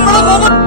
不要走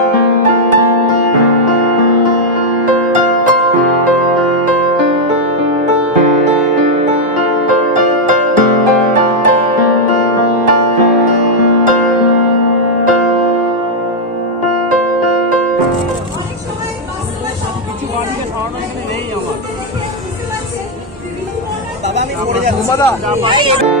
বাবা আমি পড়ে যাচ্ছি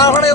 না ওখানে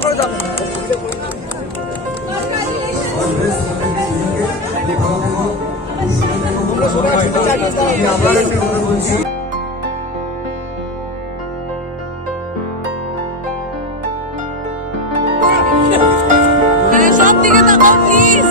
সব দিকে তাকাও প্লিজ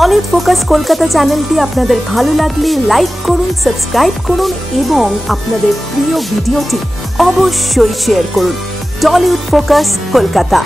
টলিউড ফোকাস কলকাতা চ্যানেলটি আপনাদের ভালো লাগলে লাইক করুন, সাবস্ক্রাইব করুন এবং আপনাদের প্রিয় ভিডিওটি অবশ্যই শেয়ার করুন। Tollywood focus Kolkata.